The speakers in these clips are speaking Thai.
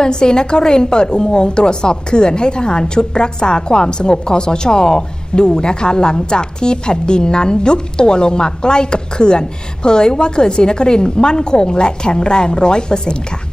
ขื่อนศรีนครินเปิดอุโมงค์ตรวจสอบเขื่อนให้ทหารชุดรักษาความสงบคอสช ดูนะคะ หลังจากที่แผ่นดินนั้นยุบตัวลงมาใกล้กับเขื่อน เผยว่าเขื่อนศรีนครินมั่นคงและแข็งแรงร้อยเปอร์เซ็นต์ค่ะ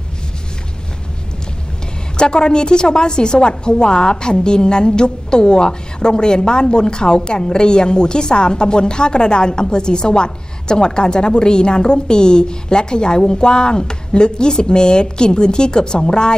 จากกรณีที่ชาวบ้านศรีสวัสดิ์ผวาแผ่นดินนั้นยุบตัว โรงเรียนบ้านบนเขาแก่งเรียง หมู่ที่ 3ตำบลท่ากระดานอำเภอศรีสวัสดิ์จังหวัดกาญจนบุรีนานร่วมปี และขยายวงกว้าง ลึก 20 เมตร กินพื้นที่เกือบ 2 ไร่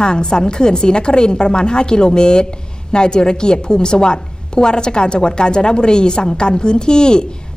ห่างสันเขื่อนศรีนครินประมาณ 5 กิโลเมตร นายจิรเกียรติภูมิสวัสดิ์ผู้ว่าราชการจังหวัดกาญจนบุรีสั่งกันพื้นที่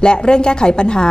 และเร่งแก้ไขปัญหา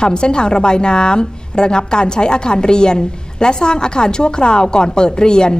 ทำเส้นทางระบายน้ำระงับการใช้อาคารเรียน และสร้างอาคารชั่วคราวก่อนเปิดเรียน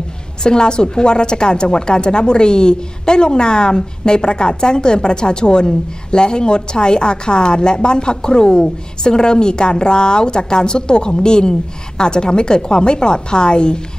ซึ่งล่าสุดผู้ว่าราชการจังหวัดกาญจนบุรี ได้ลงนามในประกาศแจ้งเตือนประชาชน และให้งดใช้อาคารและบ้านพักครู ซึ่งเริ่มมีการร้าวจากการสุดตัวของดิน อาจจะทำให้เกิดความไม่ปลอดภัย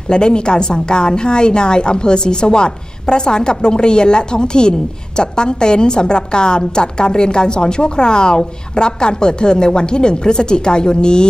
และได้มีการสั่งการให้นายอำเภอศรีสวัสดิ์ประสานกับโรงเรียนและท้องถิ่น จัดตั้งเต็นท์สำหรับการจัดการเรียนการสอนชั่วคราว รับการเปิดเทอมในวันที่ 1 พฤศจิกายนนี้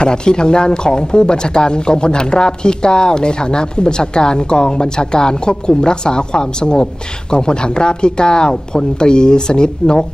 ขณะที่ทางด้านของผู้บัญชาการกองพลฐานราบที่ 9 ในฐานะผู้บัญชาการกองบัญชาการควบคุมรักษาความสงบ กองพลฐานราบที่ 9พลตรีสนิทนก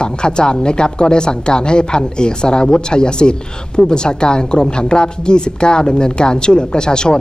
สังขจันทร์นะครับก็ได้สั่งการให้พันเอกสราวุฒิชัยสิทธิ์ ผู้บัญชาการกรมฐานราบที่ 29ดำเนินการช่วยเหลือประชาชน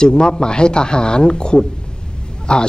จึงมอบหมายให้ทหารขุด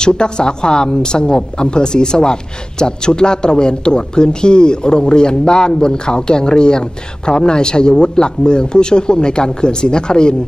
ชุดรักษาความสงบอำเภอศรีสวัสดิ์จัดชุดลาดตระเวนตรวจพื้นที่โรงเรียนบ้านบนเขาแกงเรียง พร้อมนายชัยวุฒิหลักเมืองผู้ช่วยผู้อำนวยการเขื่อนศรีนครินทร์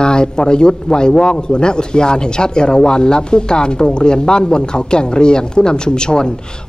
นายปรยุทธ์ไวยว่องหัวหน้าอุทยานแห่งชาติเอราวัณและผู้การโรงเรียนบ้านบนเขาแก่งเรียง ผู้นำชุมชน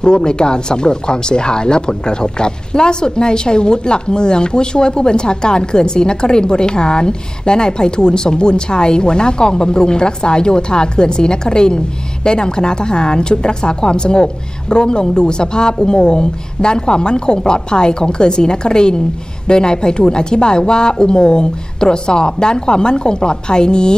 ร่วมในการสำรวจความเสียหายและผลกระทบครับ ล่าสุดนายชัยวุฒิหลักเมือง ผู้ช่วยผู้บัญชาการเขื่อนศรีนครินทร์บริหาร และนายไพฑูรย์สมบูรณ์ชัย หัวหน้ากองบำรุงรักษาโยธาเขื่อนศรีนครินทร์ได้นำคณะทหารชุดรักษาความสงบ ร่วมลงดูสภาพอุโมงค์ด้านความมั่นคงปลอดภัยของเขื่อนศรีนครินทร์โดยนายไพฑูรย์อธิบายว่าอุโมงค์ตรวจสอบด้านความมั่นคงปลอดภัยนี้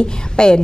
เป็น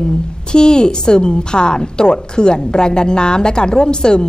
ที่ซึมผ่านตรวจเขื่อนแรงดันน้ำและการร่วมซึม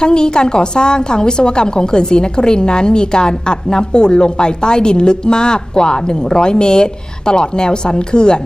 ทั้งนี้การก่อสร้างทางวิศวกรรมของเขื่อนศรีนครินนั้น มีการอัดน้ำปูนลงไปใต้ดินลึกมากกว่า 100 เมตร ตลอดแนวสันเขื่อน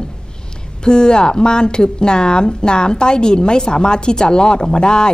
เพื่อม่านทึบน้ำน้ำใต้ดินไม่สามารถที่จะลอดออกมาได้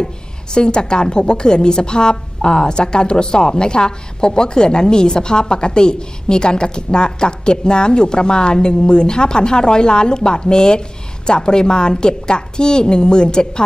ซึ่งจากการพบว่าเขื่อนมีสภาพ จากการตรวจสอบนะคะพบว่าเขื่อนนั้นมีสภาพปกติ มีการกักเก็บน้ำกักเก็บน้ำอยู่ประมาณ 15,500 ล้านลูกบาทเมตร จากปริมาณเก็บกักที่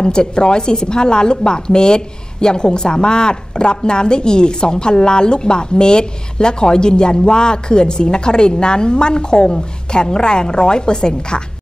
17,745 ล้านลูกบาทเมตร ยังคงสามารถรับน้ำได้อีก 2,000 ล้านลูกบาทเมตร และขอยืนยันว่าเขื่อนศรีนครินทร์นั้นมั่นคงแข็งแรงร้อยเปอร์เซ็นต์ค่ะ